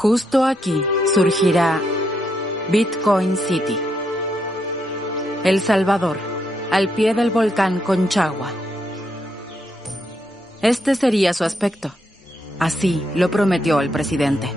Justo aquí surgirá Bitcoin City. El Salvador, al pie del volcán Conchagua. Este sería su aspecto. Así lo prometió el presidente.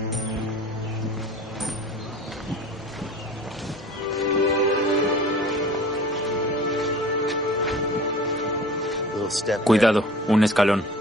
Cuidado, un escalón.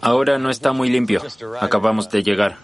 Ahora no está muy limpio. Acabamos de llegar.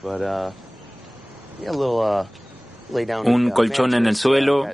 Un colchón en el suelo,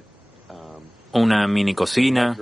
una mini cocina,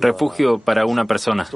refugio para una persona.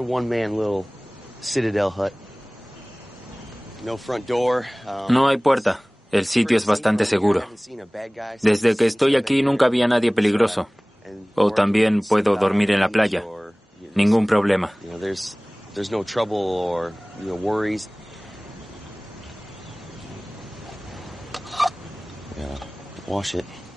No hay puerta. El sitio es bastante seguro. Desde que estoy aquí nunca había nadie peligroso. O también puedo dormir en la playa. Ningún problema.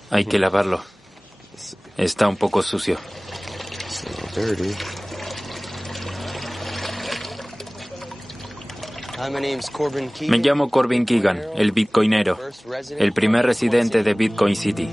Hay que lavarlo. Está un poco sucio. Me llamo Corbin Keegan, el bitcoinero, el primer residente de Bitcoin City.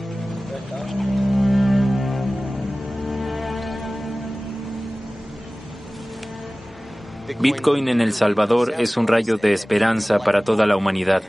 Bitcoin en El Salvador es un rayo de esperanza para toda la humanidad.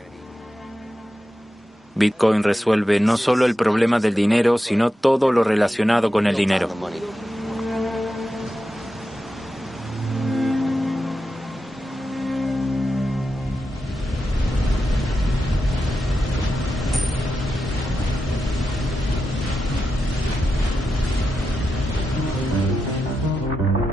Bitcoin resuelve no solo el problema del dinero, sino todo lo relacionado con el dinero.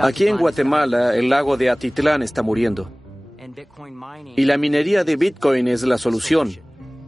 Aquí en Guatemala, el lago de Atitlán está muriendo. Y la minería de Bitcoin es la solución.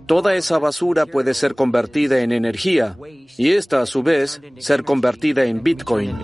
Toda esa basura puede ser convertida en energía y esta, a su vez, ser convertida en Bitcoin.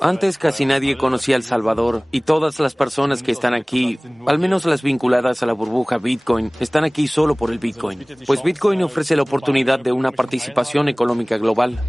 Antes casi nadie conocía El Salvador y todas las personas que están aquí, al menos las vinculadas a la burbuja Bitcoin, están aquí solo por el Bitcoin. Pues Bitcoin ofrece la oportunidad de una participación económica global.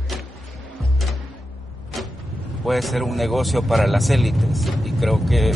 Puede ser un negocio para las élites y creo que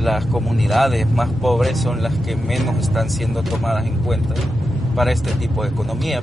las comunidades más pobres son las que menos están siendo tomadas en cuenta para este tipo de economía.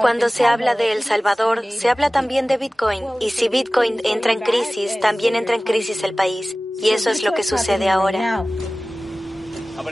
Cuando se habla de El Salvador, se habla también de Bitcoin. Y si Bitcoin entra en crisis, también entra en crisis el país. Y eso es lo que sucede ahora.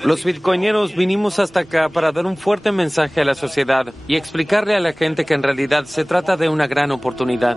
Los bitcoineros vinimos hasta acá para dar un fuerte mensaje a la sociedad y explicarle a la gente que en realidad se trata de una gran oportunidad.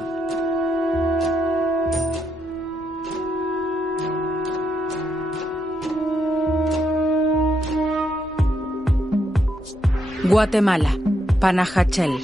Guatemala, Panajachel.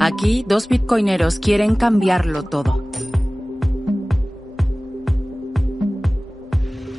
Aquí dos bitcoineros quieren cambiarlo todo.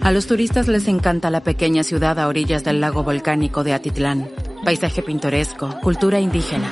A los turistas les encanta la pequeña ciudad a orillas del lago volcánico de Atitlán. Paisaje pintoresco, cultura indígena.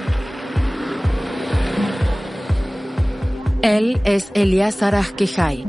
Él es Elias Arajquijay.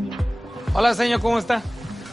Hola, señor, ¿cómo está?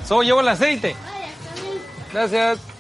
Solo llevo el aceite. Gracias.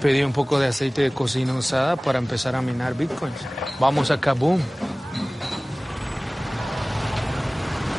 Pedí un poco de aceite de cocina usada para empezar a minar bitcoins. Vamos a Kaboom.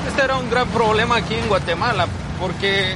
Este era un gran problema aquí en Guatemala, porque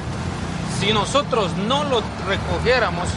si nosotros no lo recogiéramos,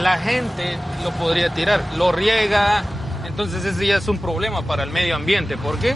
la gente lo podría tirar, lo riega, entonces ese ya es un problema para el medio ambiente. ¿Por qué?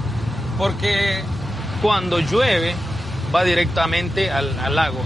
Porque cuando llueve va directamente al, al lago.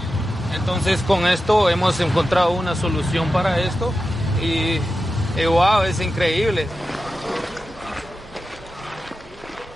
Entonces con esto hemos encontrado una solución para esto y, y wow, es increíble.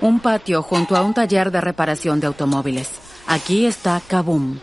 Un patio junto a un taller de reparación de automóviles. Aquí está Kaboom.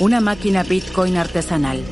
Una máquina Bitcoin artesanal.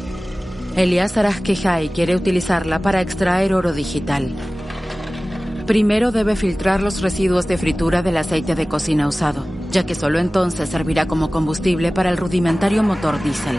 Elias Arajquijay quiere utilizarla para extraer oro digital. Primero debe filtrar los residuos de fritura del aceite de cocina usado, ya que solo entonces servirá como combustible para el rudimentario motor diésel.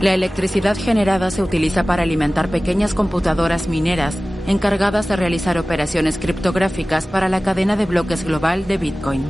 La electricidad generada se utiliza para alimentar pequeñas computadoras mineras encargadas de realizar operaciones criptográficas para la cadena de bloques global de Bitcoin.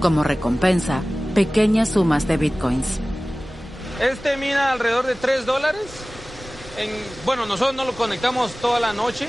Como recompensa, pequeñas sumas de Bitcoins. Este mina alrededor de 3 dólares. bueno, nosotros no lo conectamos toda la noche,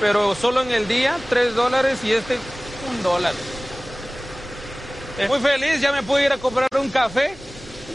pero solo en el día, 3 dólares y este, un dólar. Muy feliz, ya me puedo ir a comprar un café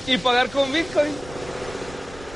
y pagar con Bitcoin.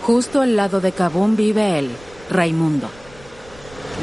Justo al lado de Kabum vive él, Raimundo.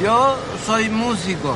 Yo soy músico.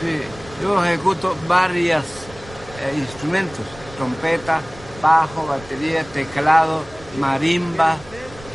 Sí, yo ejecuto varios eh, instrumentos, trompeta, bajo, batería, teclado, marimba,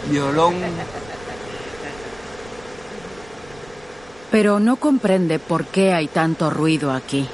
violón. Pero no comprende por qué hay tanto ruido aquí.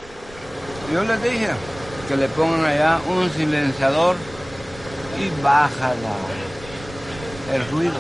Yo le dije que le pongan allá un silenciador y baja el ruido.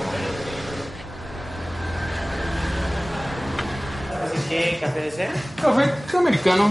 ¿Qué café desea? Café americano.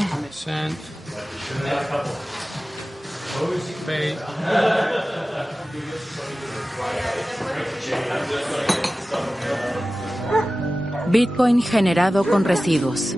Bitcoin generado con residuos.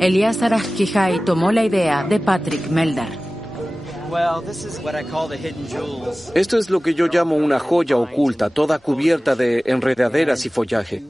Elías Arajkijai tomó la idea de Patrick Melder. Esto es lo que yo llamo una joya oculta, toda cubierta de enredaderas y follaje.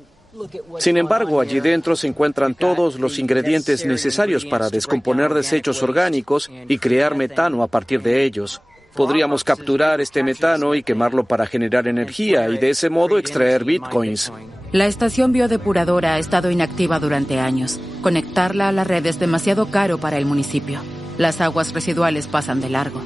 Sin embargo, allí dentro se encuentran todos los ingredientes necesarios para descomponer desechos orgánicos y crear metano a partir de ellos. Podríamos capturar este metano y quemarlo para generar energía y de ese modo extraer bitcoins. La estación biodepuradora ha estado inactiva durante años. Conectarla a la red es demasiado caro para el municipio. Las aguas residuales pasan de largo.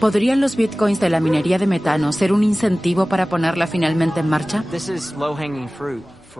¿Podrían los bitcoins de la minería de metano ser un incentivo para ponerla finalmente en marcha?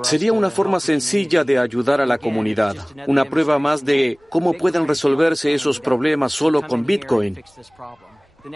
Sería una forma sencilla de ayudar a la comunidad, una prueba más de cómo pueden resolverse esos problemas solo con Bitcoin.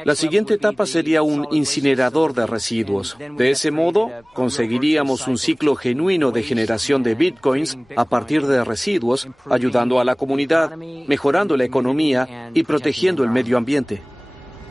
La siguiente etapa sería un incinerador de residuos. De ese modo, conseguiríamos un ciclo genuino de generación de bitcoins a partir de residuos, ayudando a la comunidad, mejorando la economía y protegiendo el medio ambiente.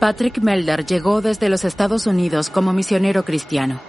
Patrick Melder llegó desde los Estados Unidos como misionero cristiano.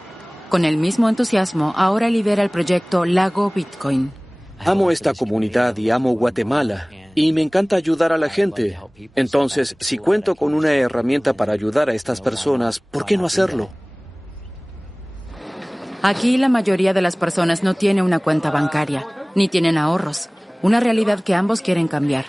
Con el mismo entusiasmo, ahora lidera el proyecto Lago Bitcoin. Amo esta comunidad y amo Guatemala. Y me encanta ayudar a la gente. Entonces, si cuento con una herramienta para ayudar a estas personas, ¿por qué no hacerlo? Aquí la mayoría de las personas no tiene una cuenta bancaria, ni tienen ahorros, una realidad que ambos quieren cambiar.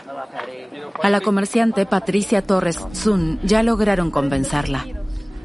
A la comerciante Patricia Torres Zun ya lograron convencerla.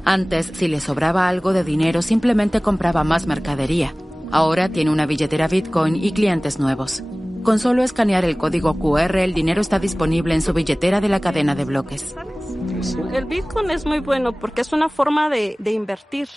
Antes, si le sobraba algo de dinero, simplemente compraba más mercadería. Ahora tiene una billetera Bitcoin y clientes nuevos. Con solo escanear el código QR, el dinero está disponible en su billetera de la cadena de bloques. El Bitcoin es muy bueno porque es una forma de, invertir.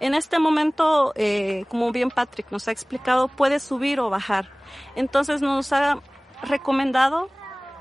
En este momento, eh, como bien Patrick nos ha explicado, puede subir o bajar. Entonces nos ha recomendado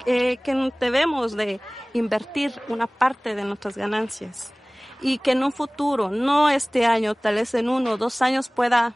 eh, que debemos de invertir una parte de nuestras ganancias y que en un futuro, no este año, tal vez en uno o dos años pueda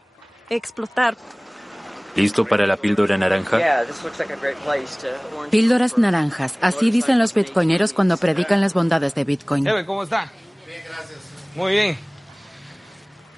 explotar. ¿Listo para la píldora naranja? Píldoras naranjas, así dicen los bitcoineros cuando predican las bondades de Bitcoin. ¿Cómo está? Bien, gracias. Muy bien.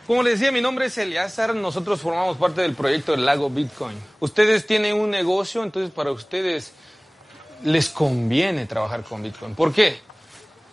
Como les decía, mi nombre es Eliazar, nosotros formamos parte del proyecto del lago Bitcoin. Ustedes tienen un negocio, entonces para ustedes les conviene trabajar con Bitcoin. ¿Por qué?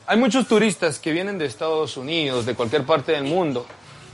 Hay muchos turistas que vienen de Estados Unidos, de cualquier parte del mundo,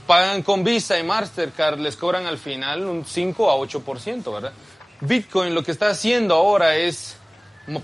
pagan con Visa y Mastercard, les cobran al final un 5 a 8%, ¿verdad? Bitcoin lo que está haciendo ahora es,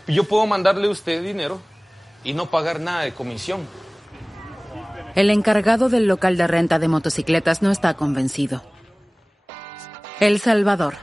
yo puedo mandarle a usted dinero y no pagar nada de comisión. El encargado del local de renta de motocicletas no está convencido. El Salvador.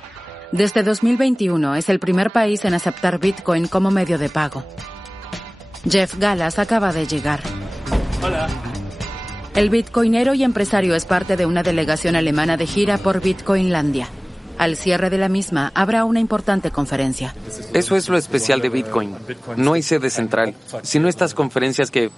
Desde 2021 es el primer país en aceptar Bitcoin como medio de pago. Jeff Gallas acaba de llegar. Hola. El bitcoinero y empresario es parte de una delegación alemana de gira por Bitcoinlandia. Al cierre de la misma habrá una importante conferencia. Eso es lo especial de Bitcoin. No hay sede central, sino estas conferencias que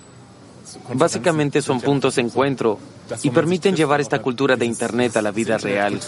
básicamente son puntos de encuentro y permiten llevar esta cultura de Internet a la vida real.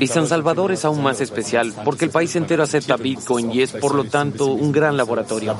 Y San Salvador es aún más especial porque el país entero acepta Bitcoin y es por lo tanto un gran laboratorio.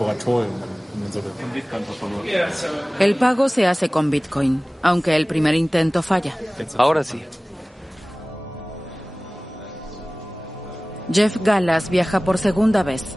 El pago se hace con Bitcoin, aunque el primer intento falla. Ahora sí. Jeff Gallas viaja por segunda vez.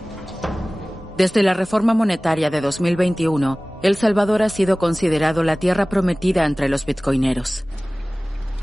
Desde la reforma monetaria de 2021, El Salvador ha sido considerado la tierra prometida entre los bitcoineros.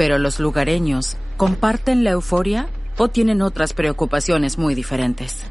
Pero los lugareños, ¿comparten la euforia o tienen otras preocupaciones muy diferentes?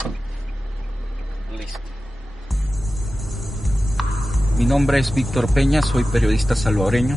Mi nombre es Víctor Peña, soy periodista salvadoreño.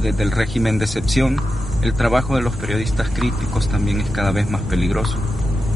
Desde el régimen de excepción, el trabajo de los periodistas críticos también es cada vez más peligroso.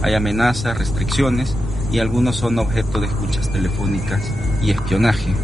Hay amenazas, restricciones y algunos son objeto de escuchas telefónicas y espionaje.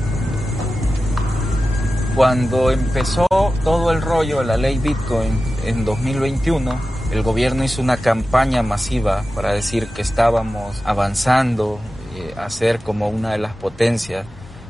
Cuando empezó todo el rollo de la ley Bitcoin en 2021, el gobierno hizo una campaña masiva para decir que estábamos avanzando eh, a ser como una de las potencias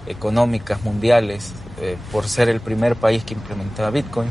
económicas mundiales eh, por ser el primer país que implementaba Bitcoin,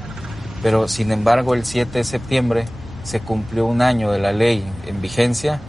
pero sin embargo el 7 de septiembre se cumplió un año de la ley en vigencia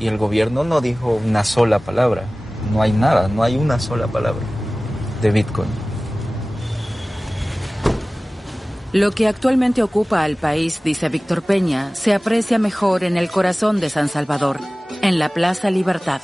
y el gobierno no dijo una sola palabra, no hay nada, no hay una sola palabra de Bitcoin. Lo que actualmente ocupa al país, dice Víctor Peña, se aprecia mejor en el corazón de San Salvador, en la Plaza Libertad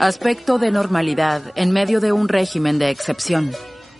aspecto de normalidad en medio de un régimen de excepción.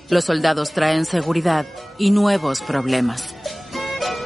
Los soldados traen seguridad y nuevos problemas.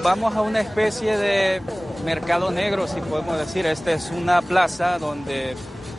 Vamos a una especie de mercado negro, si podemos decir. Esta es una plaza donde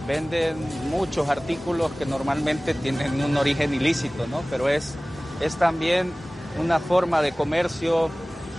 venden muchos artículos que normalmente tienen un origen ilícito, ¿no? Pero es, es también una forma de comercio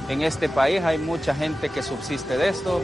en este país. Hay mucha gente que subsiste de esto.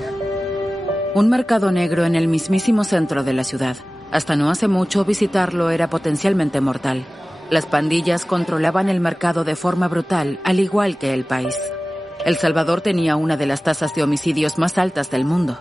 Un mercado negro en el mismísimo centro de la ciudad. Hasta no hace mucho visitarlo era potencialmente mortal. Las pandillas controlaban el mercado de forma brutal, al igual que el país. El Salvador tenía una de las tasas de homicidios más altas del mundo.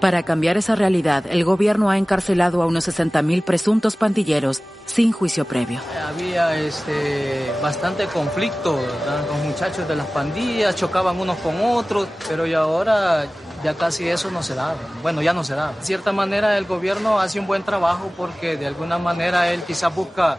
Para cambiar esa realidad, el gobierno ha encarcelado a unos 60.000 presuntos pandilleros sin juicio previo. Había este, bastante conflicto, los muchachos de las pandillas chocaban unos con otros, pero y ahora ya casi eso no se da. Bueno, ya no se da. De cierta manera el gobierno hace un buen trabajo porque de alguna manera él quizás busca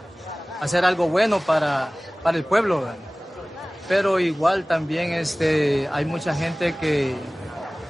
hacer algo bueno para, para el pueblo. Pero igual también este, hay mucha gente que,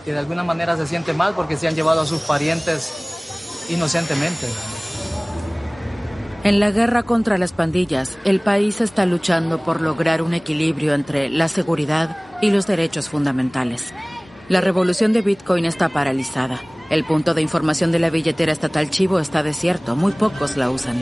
que de alguna manera se siente mal porque se han llevado a sus parientes inocentemente. En la guerra contra las pandillas, el país está luchando por lograr un equilibrio entre la seguridad y los derechos fundamentales. La revolución de Bitcoin está paralizada. El punto de información de la billetera estatal Chivo está desierto. Muy pocos la usan.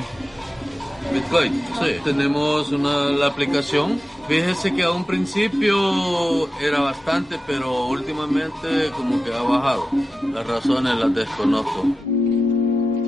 Bitcoin, sí. Tenemos una, la aplicación. Fíjese que a un principio era bastante, pero últimamente como que ha bajado. Las razones las desconozco.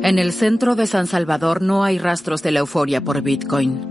En el centro de San Salvador no hay rastros de la euforia por Bitcoin.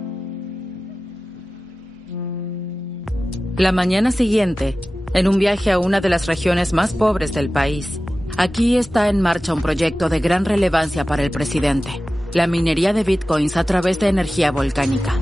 La mañana siguiente, en un viaje a una de las regiones más pobres del país. Aquí está en marcha un proyecto de gran relevancia para el presidente, la minería de bitcoins a través de energía volcánica.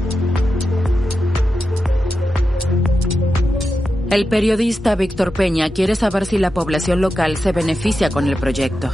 El periodista Víctor Peña quiere saber si la población local se beneficia con el proyecto.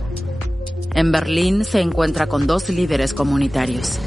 En Berlín se encuentra con dos líderes comunitarios.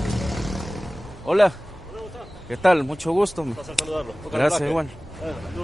Hola, ¿qué tal? Mucho gusto. Gracias.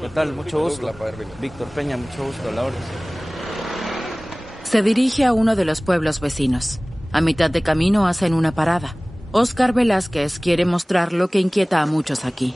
¿Qué tal? Mucho gusto. Víctor Peña, mucho gusto a la. Se dirige a uno de los pueblos vecinos. A mitad de camino hacen una parada. Oscar Velázquez quiere mostrar lo que inquieta a muchos aquí.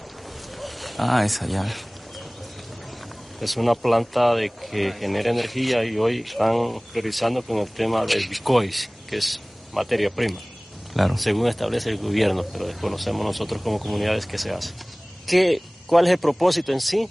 Ah, esa llave. Es una planta de que genera energía y hoy están priorizando con el tema del Bitcoin, que es materia prima. Claro. Según establece el gobierno, pero desconocemos nosotros como comunidades qué se hace. ¿Qué ¿Cuál es el propósito en sí?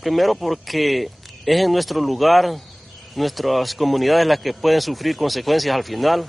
Primero porque es en nuestro lugar, nuestras comunidades las que pueden sufrir consecuencias al final,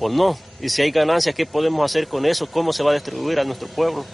o no. Y si hay ganancias, ¿qué podemos hacer con eso? ¿Cómo se va a distribuir a nuestro pueblo?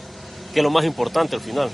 Que es lo más importante al final.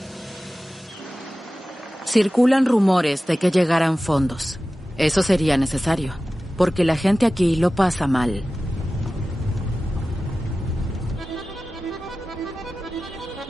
Circulan rumores de que llegarán fondos. Eso sería necesario, porque la gente aquí lo pasa mal.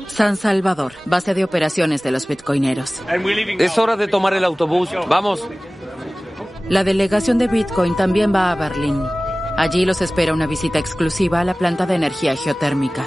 San Salvador, base de operaciones de los bitcoineros. Es hora de tomar el autobús. Vamos. La delegación de Bitcoin también va a Berlín. Allí los espera una visita exclusiva a la planta de energía geotérmica.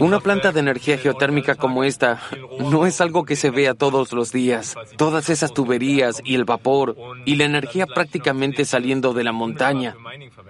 Una planta de energía geotérmica como esta no es algo que se vea todos los días. Todas esas tuberías y el vapor y la energía prácticamente saliendo de la montaña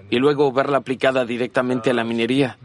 y luego verla aplicada directamente a la minería.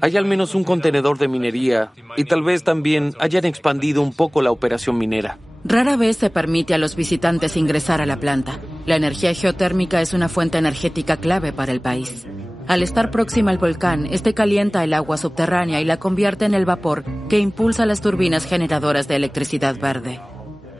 Hay al menos un contenedor de minería y tal vez también hayan expandido un poco la operación minera. Rara vez se permite a los visitantes ingresar a la planta. La energía geotérmica es una fuente energética clave para el país. Al estar próxima al volcán, este calienta el agua subterránea y la convierte en el vapor que impulsa las turbinas generadoras de electricidad verde.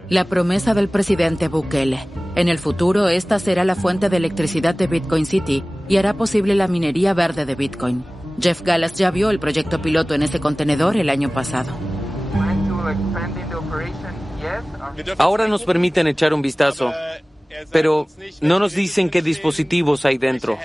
La promesa del presidente Bukele. En el futuro, esta será la fuente de electricidad de Bitcoin City y hará posible la minería verde de Bitcoin. Jeff Gallas ya vio el proyecto piloto en ese contenedor el año pasado. Ahora nos permiten echar un vistazo, pero no nos dicen qué dispositivos hay dentro,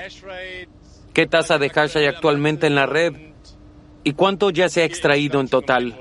qué tasa de hash hay actualmente en la red y cuánto ya se ha extraído en total.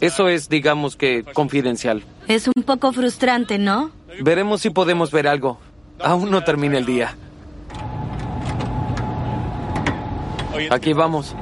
Eso es, digamos que, confidencial. Es un poco frustrante, ¿no? Veremos si podemos ver algo. Aún no termina el día. Aquí vamos.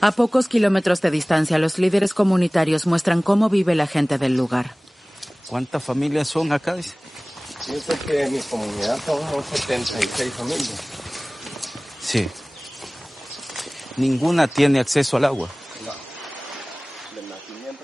A pocos kilómetros de distancia, los líderes comunitarios muestran cómo vive la gente del lugar. ¿Cuántas familias son acá? Dice? Pienso que en mi comunidad son 76 familias. Sí. Ninguna tiene acceso al agua.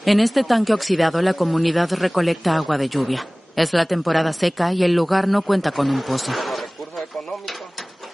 En este tanque oxidado, la comunidad recolecta agua de lluvia. Es la temporada seca y el lugar no cuenta con un pozo.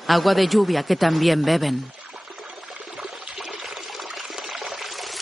Agua de lluvia que también beben.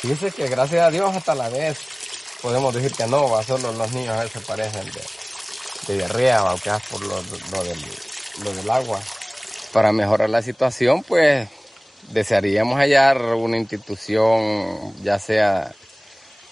Dice que gracias a Dios hasta la vez podemos decir que no, va solo los niños a veces parecen de, de diarrea o que por lo, del, lo del agua. Para mejorar la situación, pues desearíamos hallar una institución, ya sea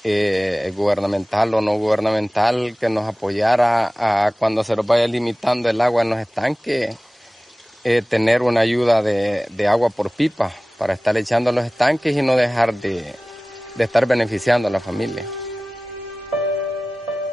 eh, gubernamental o no gubernamental, que nos apoyara a cuando se nos vaya limitando el agua en los estanques, eh, tener una ayuda de, de agua por pipa para estar echando los estanques y no dejar de, de estar beneficiando a la familia.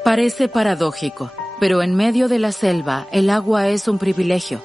Parece paradójico, pero en medio de la selva el agua es un privilegio.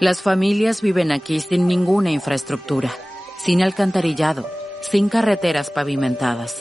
Las familias viven aquí sin ninguna infraestructura, sin alcantarillado, sin carreteras pavimentadas.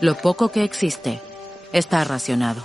Lo poco que existe está racionado.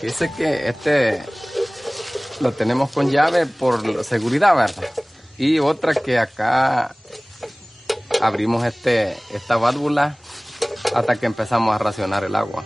Dice que este lo tenemos con llave por seguridad, ¿verdad? Y otra que acá abrimos este, esta válvula hasta que empezamos a racionar el agua.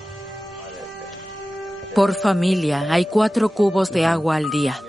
Por familia hay cuatro cubos de agua al día.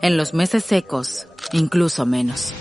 En los meses secos, incluso menos.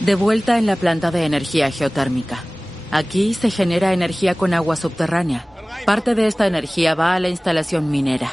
De vuelta en la planta de energía geotérmica. Aquí se genera energía con agua subterránea. Parte de esta energía va a la instalación minera.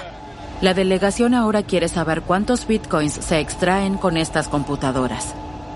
La delegación ahora quiere saber cuántos bitcoins se extraen con estas computadoras,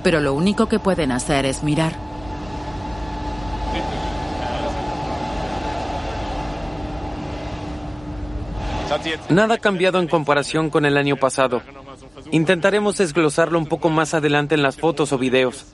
pero lo único que pueden hacer es mirar. Nada ha cambiado en comparación con el año pasado. Intentaremos desglosarlo un poco más adelante en las fotos o videos.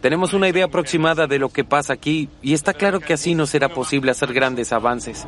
Tenemos una idea aproximada de lo que pasa aquí y está claro que así no será posible hacer grandes avances.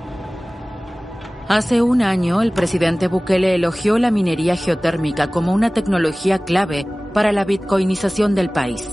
Hace un año, el presidente Bukele elogió la minería geotérmica como una tecnología clave para la bitcoinización del país.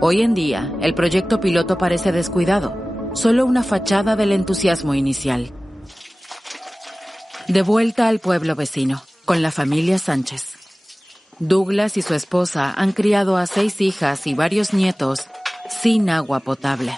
Hoy en día, el proyecto piloto parece descuidado, solo una fachada del entusiasmo inicial. De vuelta al pueblo vecino, con la familia Sánchez. Douglas y su esposa han criado a seis hijas y varios nietos sin agua potable.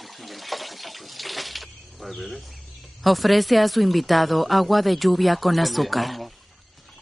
Ofrece a su invitado agua de lluvia con azúcar.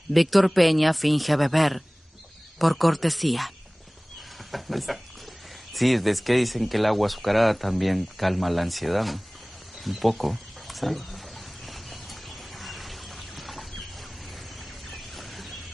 Víctor Peña finge beber, por cortesía. Sí, es que dicen que el agua azucarada también calma la ansiedad, un poco.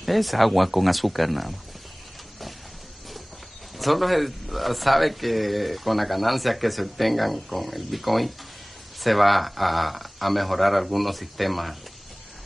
Es agua con azúcar nada Solo se sabe que con las ganancias que se obtengan con el Bitcoin, se va a, mejorar algunos sistemas.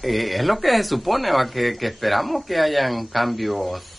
Eh, es lo que se supone, Que, esperamos que hayan cambios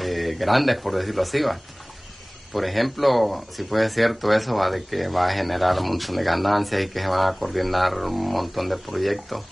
eh, grandes, por decirlo así. ¿va? por ejemplo, si puede cierto eso, va de que va a generar un montón de ganancias y que se van a coordinar un montón de proyectos,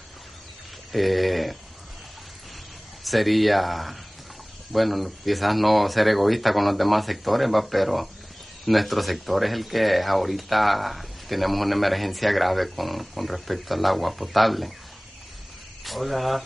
eh, sería, bueno, quizás no ser egoísta con los demás sectores, va, pero nuestro sector es el que ahorita tenemos una emergencia grave con, con respecto al agua potable. Hola.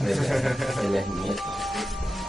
Él, es. Para acá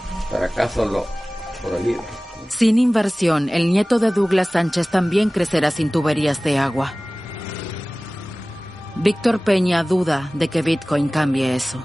solo por el sin inversión, el nieto de Douglas Sánchez también crecerá sin tuberías de agua. Víctor Peña duda de que Bitcoin cambie eso.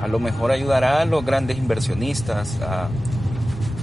A lo mejor ayudará a los grandes inversionistas,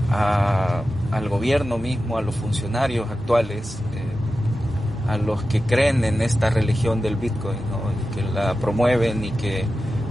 al gobierno mismo, a los funcionarios actuales, eh, a los que creen en esta religión del Bitcoin, y que la promueven y que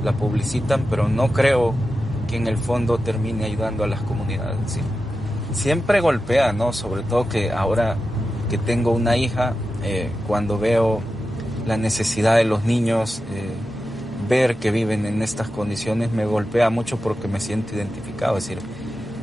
la publicitan, pero no creo que en el fondo termine ayudando a las comunidades. Siempre golpea, ¿no? Sobre todo que ahora que tengo una hija, eh, cuando veo la necesidad de los niños, eh, ver que viven en estas condiciones me golpea mucho porque me siento identificado. Es decir,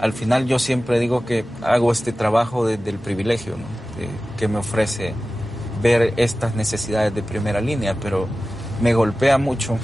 al final yo siempre digo que hago este trabajo desde el privilegio que me ofrece ver estas necesidades de primera línea, pero me golpea mucho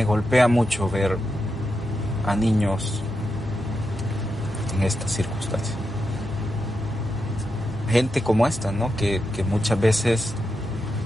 me golpea mucho ver a niños en estas circunstancias. Gente como esta, ¿no? Que, muchas veces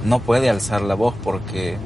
no puede alzar la voz porque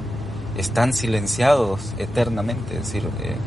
están silenciados eternamente, es decir, eh,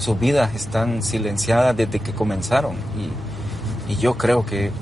sus vidas están silenciadas desde que comenzaron y, y yo creo que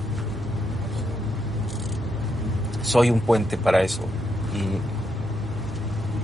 soy un puente para eso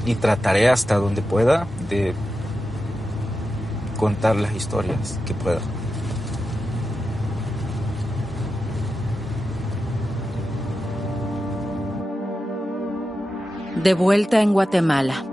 y, y trataré hasta donde pueda de contar las historias que pueda. De vuelta en Guatemala.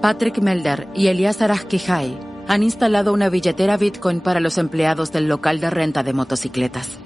Patrick Melder y Elias Arajquijay han instalado una billetera Bitcoin para los empleados del local de renta de motocicletas.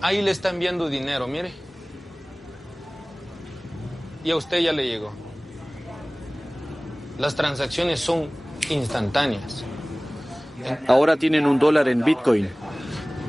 Ahí le están viendo dinero, mire. Y a usted ya le llegó. Las transacciones son instantáneas. Ahora tienen un dólar en Bitcoin.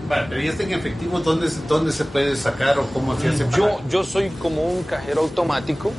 pero ¿y este en efectivo dónde, dónde se puede sacar o cómo se hace? Yo, yo soy como un cajero automático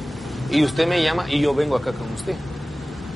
y usted me llama y yo vengo acá con usted.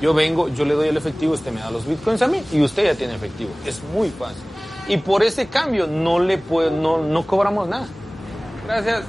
Yo vengo, yo le doy el efectivo, usted me da los bitcoins a mí y usted ya tiene efectivo. Es muy fácil. Y por ese cambio no le puedo, no, no cobramos nada. Gracias.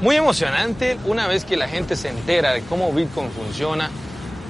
Muy emocionante una vez que la gente se entera de cómo Bitcoin funciona.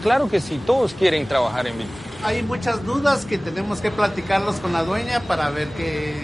Claro que sí, todos quieren trabajar en Bitcoin. Hay muchas dudas que tenemos que platicarlos con la dueña para ver qué,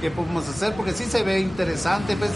qué podemos hacer, porque sí se ve interesante. Pues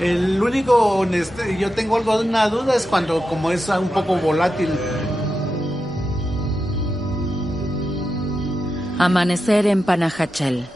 el único, este, yo tengo algo de una duda es cuando como es un poco volátil. Amanecer en Panajachel.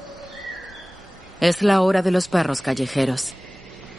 Es la hora de los perros callejeros.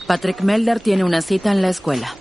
Patrick Melder tiene una cita en la escuela.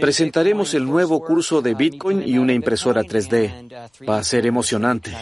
Presentaremos el nuevo curso de Bitcoin y una impresora 3D. Va a ser emocionante.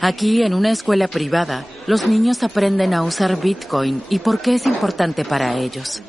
Aquí, en una escuela privada, los niños aprenden a usar Bitcoin y por qué es importante para ellos.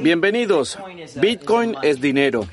Bienvenidos. Bitcoin es dinero,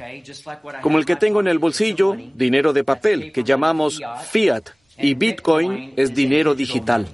como el que tengo en el bolsillo, dinero de papel, que llamamos fiat y Bitcoin es dinero digital.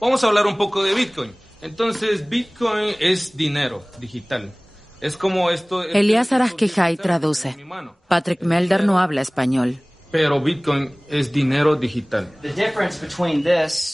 Vamos a hablar un poco de Bitcoin. Entonces, Bitcoin es dinero digital. Es como esto. Elías Arasquijay traduce. Patrick Melder no habla español. Pero Bitcoin es dinero digital.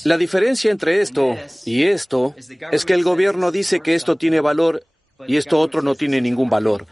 La diferencia entre esto y esto es que el gobierno dice que esto tiene valor y esto otro no tiene ningún valor.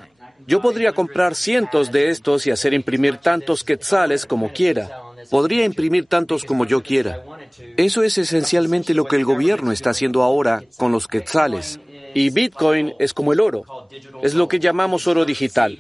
Yo podría comprar cientos de estos y hacer imprimir tantos quetzales como quiera. Podría imprimir tantos como yo quiera. Eso es esencialmente lo que el gobierno está haciendo ahora con los quetzales. Y Bitcoin es como el oro. Es lo que llamamos oro digital.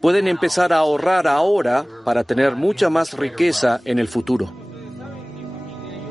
Pueden empezar a ahorrar ahora para tener mucha más riqueza en el futuro.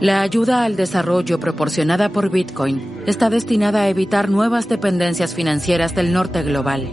La ayuda al desarrollo proporcionada por Bitcoin está destinada a evitar nuevas dependencias financieras del norte global.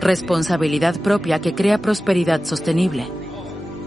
Responsabilidad propia que crea prosperidad sostenible.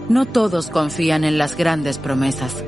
No todos confían en las grandes promesas.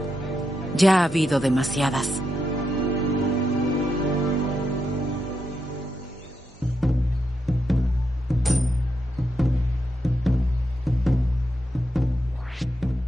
Ya ha habido demasiadas.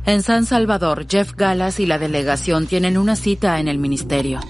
En San Salvador, Jeff Gallas y la delegación tienen una cita en el ministerio.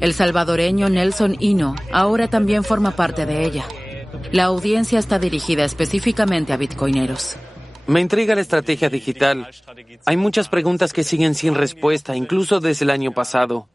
El salvadoreño Nelson Hino ahora también forma parte de ella. La audiencia está dirigida específicamente a bitcoineros. Me intriga la estrategia digital. Hay muchas preguntas que siguen sin respuesta, incluso desde el año pasado.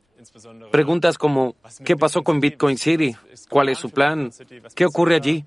Preguntas como, ¿qué pasó con Bitcoin City? ¿Cuál es su plan? ¿Qué ocurre allí?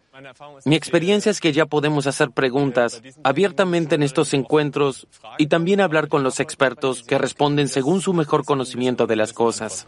Mi experiencia es que ya podemos hacer preguntas abiertamente en estos encuentros y también hablar con los expertos que responden según su mejor conocimiento de las cosas.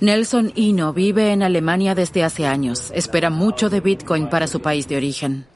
Nelson Hino vive en Alemania desde hace años. Espera mucho de Bitcoin para su país de origen.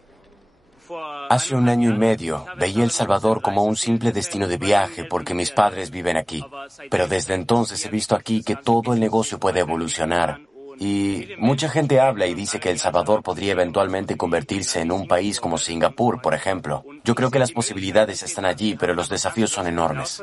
Hace un año y medio veía El Salvador como un simple destino de viaje porque mis padres viven aquí. Pero desde entonces he visto aquí que todo el negocio puede evolucionar. Y mucha gente habla y dice que El Salvador podría eventualmente convertirse en un país como Singapur, por ejemplo. Yo creo que las posibilidades están allí, pero los desafíos son enormes.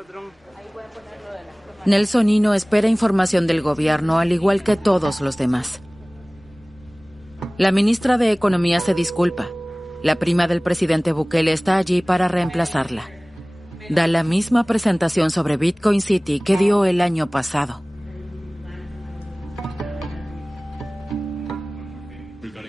Nelson Hino espera información del gobierno al igual que todos los demás. La ministra de Economía se disculpa. La prima del presidente Bukele está allí para reemplazarla. Da la misma presentación sobre Bitcoin City que dio el año pasado.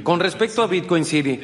Con respecto a Bitcoin City,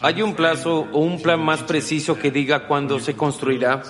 ¿hay un plazo o un plan más preciso que diga cuándo se construirá?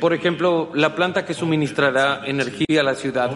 Por ejemplo, la planta que suministrará energía a la ciudad.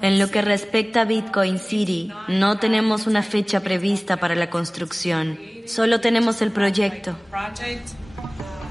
En lo que respecta a Bitcoin City, no tenemos una fecha prevista para la construcción, solo tenemos el proyecto.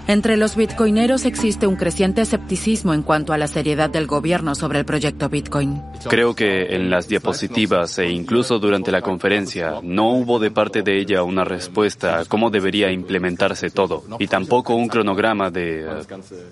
Entre los bitcoineros existe un creciente escepticismo en cuanto a la seriedad del gobierno sobre el proyecto Bitcoin. Creo que en las diapositivas e incluso durante la conferencia no hubo de parte de ella una respuesta a cómo debería implementarse todo y tampoco un cronograma de eh,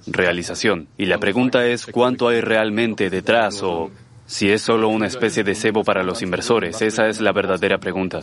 realización. Y la pregunta es cuánto hay realmente detrás o si es solo una especie de cebo para los inversores. Esa es la verdadera pregunta.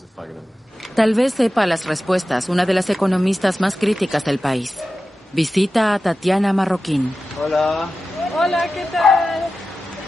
Tal vez sepa las respuestas una de las economistas más críticas del país. Visita a Tatiana Marroquín. Hola. Hola, ¿qué tal?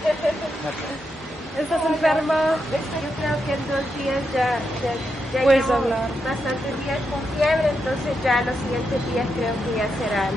¿Estás enferma? Yo creo que en dos días ya, ya, Puedes hablar. bastantes días con fiebre, entonces ya los siguientes días creo que ya serán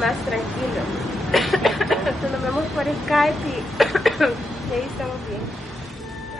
más tranquilos. Entonces nos vemos por Skype y, y ahí estamos bien.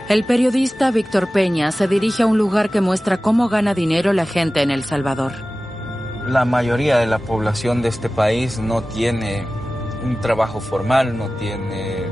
El periodista Víctor Peña se dirige a un lugar que muestra cómo gana dinero la gente en El Salvador. La mayoría de la población de este país no tiene un trabajo formal, no tiene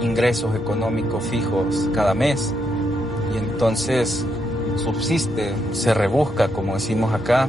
ingresos económicos fijos cada mes y entonces subsiste, se rebusca, como decimos acá.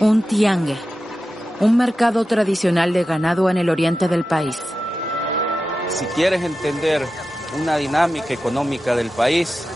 Un tiangue, un mercado tradicional de ganado en el oriente del país. Si quieres entender una dinámica económica del país,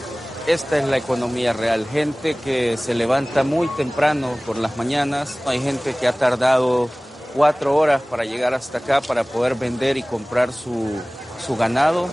esta es la economía real. Gente que se levanta muy temprano por las mañanas. Hay gente que ha tardado cuatro horas para llegar hasta acá para poder vender y comprar su, su ganado.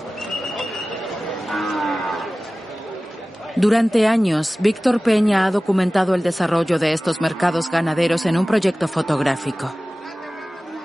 Durante años, Víctor Peña ha documentado el desarrollo de estos mercados ganaderos en un proyecto fotográfico.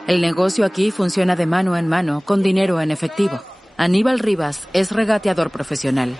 El negocio aquí funciona de mano en mano, con dinero en efectivo. Aníbal Rivas es regateador profesional.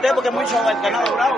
Meter porque mucho el ganado bravo.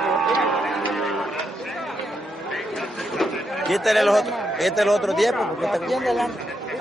Quítale los otros, quítale los otros 10 porque está...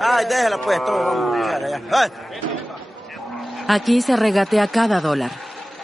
Ay, déjala pues, todo, vamos a echar allá. Ay. Aquí se regatea cada dólar.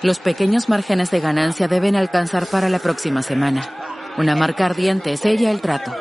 Los pequeños márgenes de ganancia deben alcanzar para la próxima semana. Una marca ardiente sella el trato.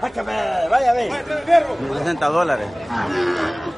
Ah, vaya a ver. 60 dólares.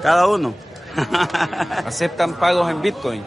Cada uno. ¿Aceptan pagos en Bitcoin?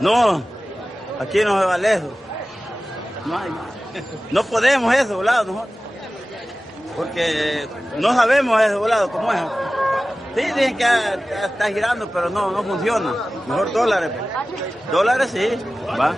No, aquí no se vale eso. No, hay, no podemos eso, volado, nosotros. Porque no sabemos eso, volado, cómo es. Sí, dicen que está girando, pero no, no funciona. Mejor dólares. pues. Dólares sí, va.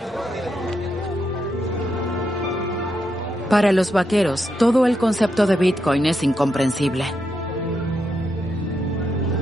Para los vaqueros, todo el concepto de Bitcoin es incomprensible.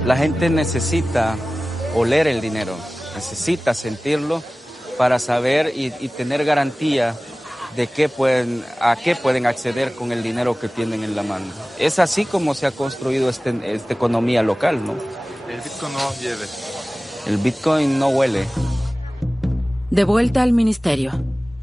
La gente necesita oler el dinero, necesita sentirlo para saber y, tener garantía de qué pueden, a qué pueden acceder con el dinero que tienen en la mano. Es así como se ha construido este, esta economía local, ¿no? El Bitcoin no lleve. El Bitcoin no huele. De vuelta al ministerio.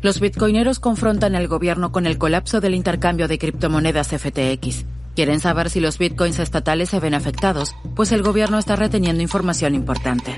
Los bitcoineros confrontan al gobierno con el colapso del intercambio de criptomonedas FTX. Quieren saber si los bitcoins estatales se ven afectados, pues el gobierno está reteniendo información importante.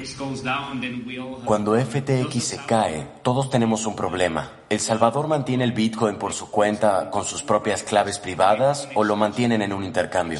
Cuando FTX se cae, todos tenemos un problema. ¿El Salvador mantiene el bitcoin por su cuenta con sus propias claves privadas o lo mantienen en un intercambio?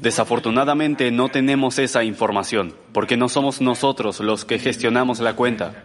Desafortunadamente no tenemos esa información, porque no somos nosotros los que gestionamos la cuenta.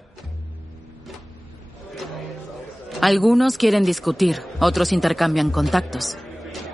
Algunos quieren discutir, otros intercambian contactos.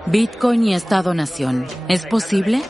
Bitcoin y Estado-Nación. ¿Es posible?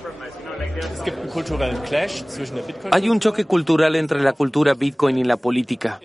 Hay un choque cultural entre la cultura Bitcoin y la política.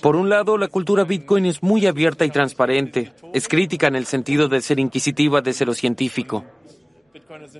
Por un lado, la cultura Bitcoin es muy abierta y transparente. Es crítica en el sentido de ser inquisitiva desde lo científico.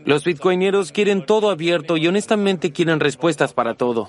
Los bitcoineros quieren todo abierto y honestamente quieren respuestas para todo.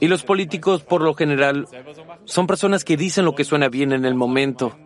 Y los políticos, por lo general, son personas que dicen lo que suena bien en el momento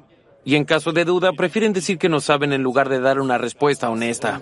y en caso de duda prefieren decir que no saben en lugar de dar una respuesta honesta.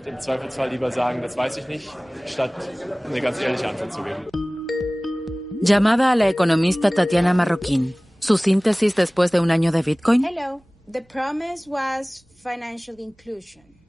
Llamada a la economista Tatiana Marroquín. Su síntesis después de un año de Bitcoin.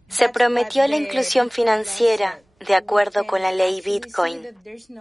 Se prometió la inclusión financiera de acuerdo con la ley Bitcoin,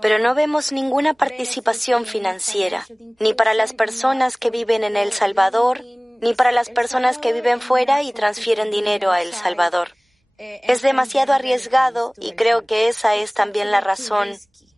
pero no vemos ninguna participación financiera, ni para las personas que viven en El Salvador, ni para las personas que viven fuera y transfieren dinero a El Salvador. Es demasiado arriesgado y creo que esa es también la razón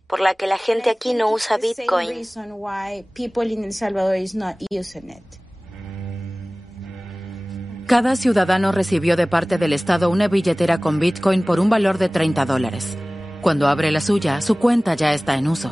por la que la gente aquí no usa Bitcoin. Cada ciudadano recibió de parte del Estado una billetera con Bitcoin por un valor de 30 dólares. Cuando abre la suya, su cuenta ya está en uso.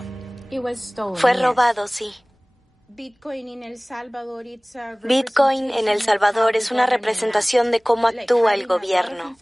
Fue robado, sí. Bitcoin en El Salvador es una representación de cómo actúa el gobierno,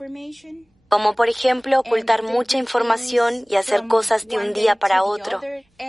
como por ejemplo ocultar mucha información y hacer cosas de un día para otro.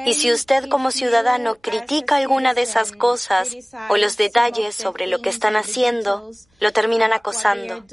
Y si usted como ciudadano critica alguna de esas cosas o los detalles sobre lo que están haciendo, lo terminan acosando.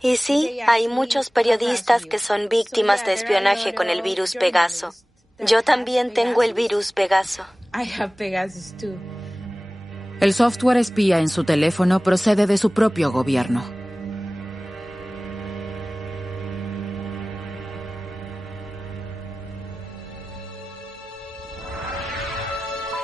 Y sí, hay muchos periodistas que son víctimas de espionaje con el virus Pegaso. Yo también tengo el virus Pegaso. El software espía en su teléfono procede de su propio gobierno.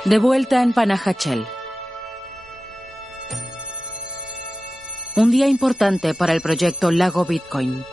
De vuelta en Panajachel. Un día importante para el proyecto Lago Bitcoin.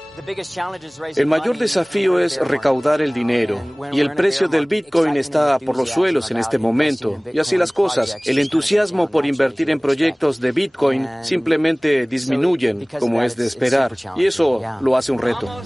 El mayor desafío es recaudar el dinero y el precio del Bitcoin está por los suelos en este momento. Y así las cosas, el entusiasmo por invertir en proyectos de Bitcoin simplemente disminuyen, como es de esperar. Y eso lo hace un reto.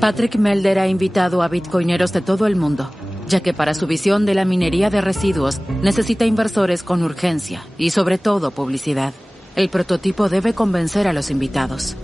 Patrick Melder ha invitado a bitcoineros de todo el mundo, ya que para su visión de la minería de residuos necesita inversores con urgencia y sobre todo publicidad. El prototipo debe convencer a los invitados.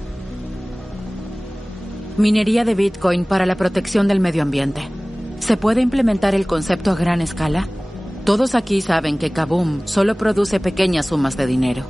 Minería de Bitcoin para la protección del medio ambiente. ¿Se puede implementar el concepto a gran escala? Todos aquí saben que Kaboom solo produce pequeñas sumas de dinero.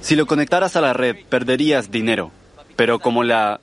Si lo conectaras a la red, perderías dinero. Pero como la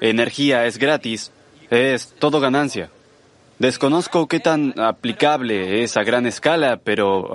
energía es gratis, es todo ganancia. Desconozco qué tan aplicable es a gran escala, pero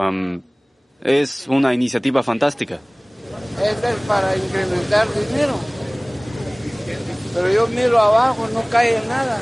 es una iniciativa fantástica. Esta es para incrementar dinero. Pero yo miro abajo, no cae nada.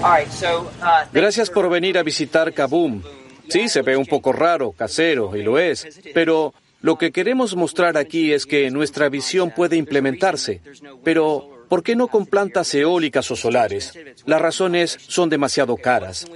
Uh, Gracias por venir a visitar Kaboom. Sí, se ve un poco raro, casero, y lo es, pero lo que queremos mostrar aquí es que nuestra visión puede implementarse. Pero, ¿por qué no con plantas eólicas o solares? Las razones son demasiado caras.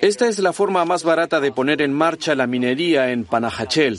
Esta es la forma más barata de poner en marcha la minería en Panajachel.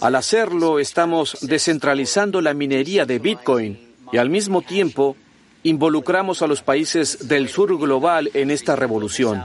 Al hacerlo, estamos descentralizando la minería de Bitcoin y al mismo tiempo involucramos a los países del sur global en esta revolución.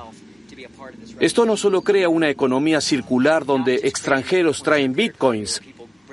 Esto no solo crea una economía circular donde extranjeros traen bitcoins,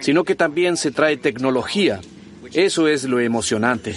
sino que también se trae tecnología, Eso es lo emocionante.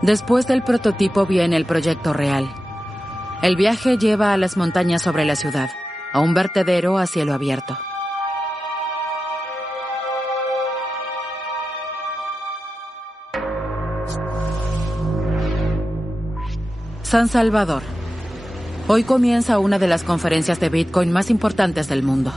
Después del prototipo viene el proyecto real. El viaje lleva a las montañas sobre la ciudad, a un vertedero a cielo abierto. San Salvador. Hoy comienza una de las conferencias de Bitcoin más importantes del mundo.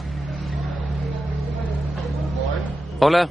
Hola.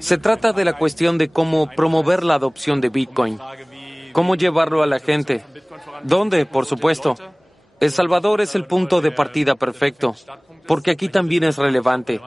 Se trata de la cuestión de cómo promover la adopción de Bitcoin, cómo llevarlo a la gente, dónde, por supuesto. El Salvador es el punto de partida perfecto, porque aquí también es relevante.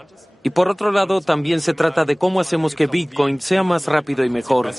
Y por otro lado, también se trata de cómo hacemos que Bitcoin sea más rápido y mejor.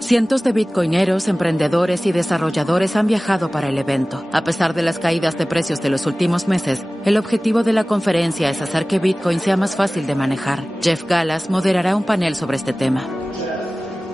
Cientos de bitcoineros, emprendedores y desarrolladores han viajado para el evento. A pesar de las caídas de precios de los últimos meses, el objetivo de la conferencia es hacer que Bitcoin sea más fácil de manejar. Jeff Gallas moderará un panel sobre este tema.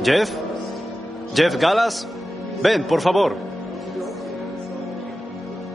Jeff, Jeff Gallas, ven, por favor.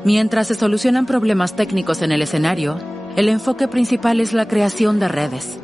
Mientras se solucionan problemas técnicos en el escenario, el enfoque principal es la creación de redes.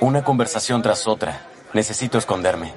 Una conversación tras otra. Necesito esconderme.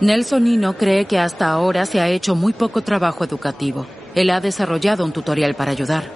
Nelson Nino cree que hasta ahora se ha hecho muy poco trabajo educativo. Él ha desarrollado un tutorial para ayudar.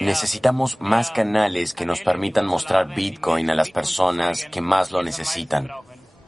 Necesitamos más canales que nos permitan mostrar Bitcoin a las personas que más lo necesitan.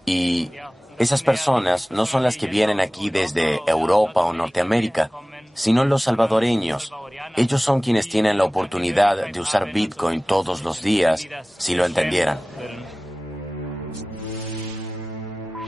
Y esas personas no son las que vienen aquí desde Europa o Norteamérica, sino los salvadoreños, ellos son quienes tienen la oportunidad de usar Bitcoin todos los días si lo entendieran.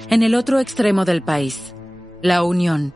En el otro extremo del país, la Unión.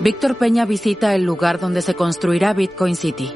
Víctor Peña visita el lugar donde se construirá Bitcoin City.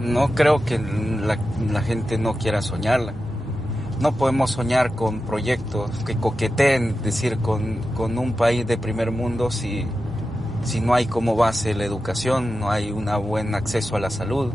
No creo que la, la gente no quiera soñarla no podemos soñar con proyectos que coqueteen, decir, con, con un país de primer mundo si, si no hay como base la educación, no hay un buen acceso a la salud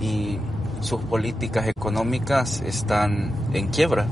y sus políticas económicas están en quiebra.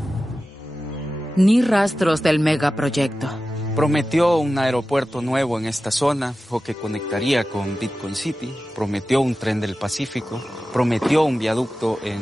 Ni rastros del megaproyecto. Prometió un aeropuerto nuevo en esta zona o que conectaría con Bitcoin City, prometió un tren del Pacífico, prometió un viaducto en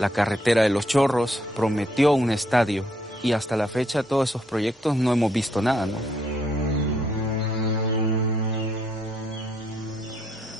la carretera de los chorros, prometió un estadio y hasta la fecha todos esos proyectos no hemos visto nada, ¿no?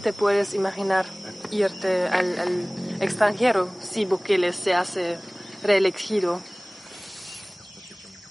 ¿Te puedes imaginar irte al, al extranjero si Bukele se hace reelegido?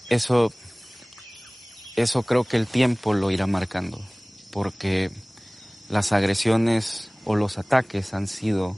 Eso, eso creo que el tiempo lo irá marcando, porque las agresiones o los ataques han sido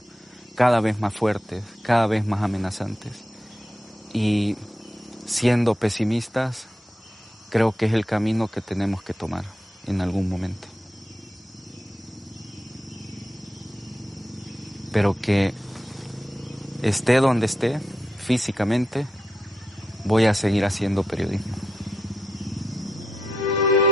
cada vez más fuertes, cada vez más amenazantes. Y siendo pesimistas, creo que es el camino que tenemos que tomar en algún momento. Pero que esté donde esté, físicamente, voy a seguir haciendo periodismo.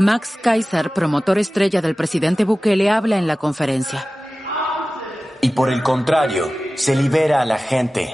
Max Kaiser, promotor estrella del presidente Bukele, habla en la conferencia. Y por el contrario, se libera a la gente.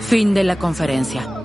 Fin de la conferencia.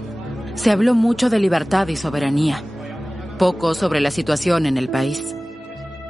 Se habló mucho de libertad y soberanía, poco sobre la situación en el país.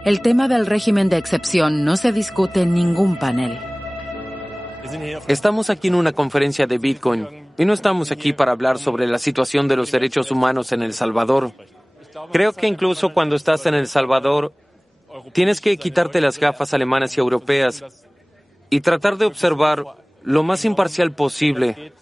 El tema del régimen de excepción no se discute en ningún panel. Estamos aquí en una conferencia de Bitcoin y no estamos aquí para hablar sobre la situación de los derechos humanos en El Salvador. Creo que incluso cuando estás en El Salvador, tienes que quitarte las gafas alemanas y europeas y tratar de observar lo más imparcial posible.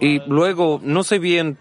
Y luego, no sé bien,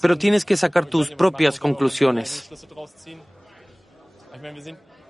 pero tienes que sacar tus propias conclusiones.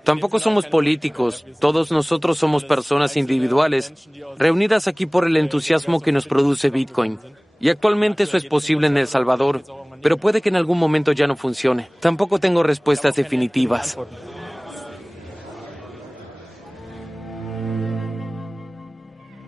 Tampoco somos políticos, todos nosotros somos personas individuales, reunidas aquí por el entusiasmo que nos produce Bitcoin. Y actualmente eso es posible en El Salvador, pero puede que en algún momento ya no funcione. Tampoco tengo respuestas definitivas.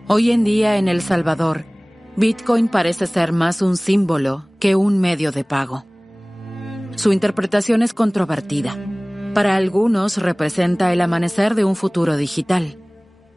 Hoy en día en El Salvador, Bitcoin parece ser más un símbolo que un medio de pago. Su interpretación es controvertida. Para algunos representa el amanecer de un futuro digital.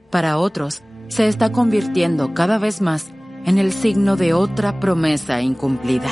Para otros, se está convirtiendo cada vez más en el signo de otra promesa incumplida.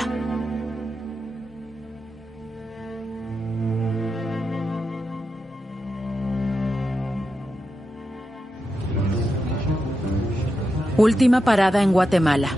Última parada en Guatemala.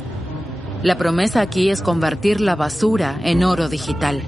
La promesa aquí es convertir la basura en oro digital.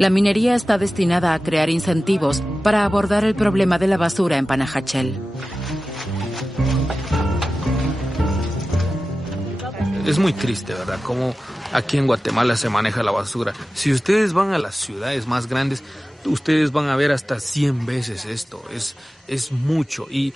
La minería está destinada a crear incentivos para abordar el problema de la basura en Panajachel. Es muy triste, ¿verdad? Cómo aquí en Guatemala se maneja la basura. Si ustedes van a las ciudades más grandes, ustedes van a ver hasta 100 veces esto. Es, es mucho. Y,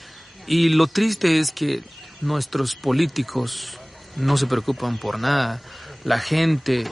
y lo triste es que nuestros políticos no se preocupan por nada. La gente,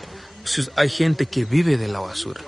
hay gente que vive de la basura.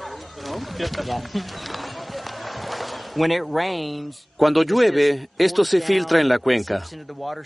Cuando llueve, esto se filtra en la cuenca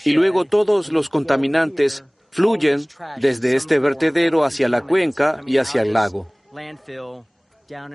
y luego todos los contaminantes fluyen desde este vertedero hacia la cuenca y hacia el lago.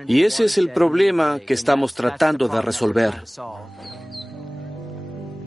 Y ese es el problema que estamos tratando de resolver.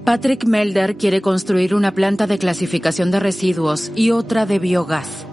Patrick Melder quiere construir una planta de clasificación de residuos y otra de biogás.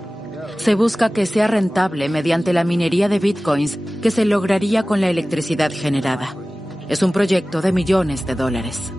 Se busca que sea rentable mediante la minería de bitcoins que se lograría con la electricidad generada. Es un proyecto de millones de dólares.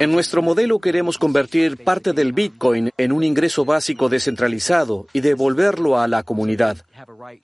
En nuestro modelo queremos convertir parte del Bitcoin en un ingreso básico descentralizado y devolverlo a la comunidad,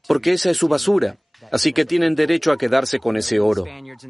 porque esa es su basura Así que tienen derecho a quedarse con ese oro.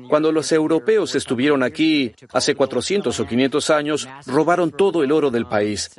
Cuando los europeos estuvieron aquí hace 400 o 500 años, robaron todo el oro del país.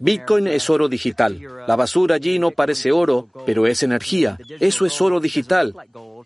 Bitcoin es oro digital. La basura allí no parece oro, pero es energía. Eso es oro digital.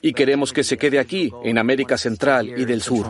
Y queremos que se quede aquí, en América Central y del Sur.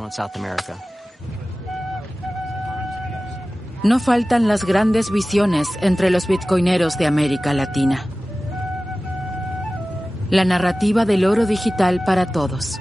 No faltan las grandes visiones entre los bitcoineros de América Latina la narrativa del oro digital para todos.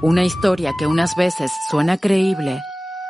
Una historia que unas veces suena creíble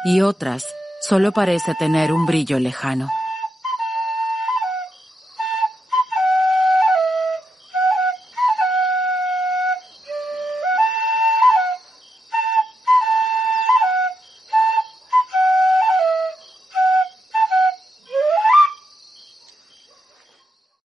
y otras solo parece tener un brillo lejano.